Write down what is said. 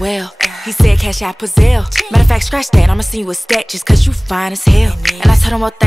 well. He said, Cash out Pazelle. Matter of fact, scratch that. I'ma see you a stat just cause you fine as hell. And I told him, well, thank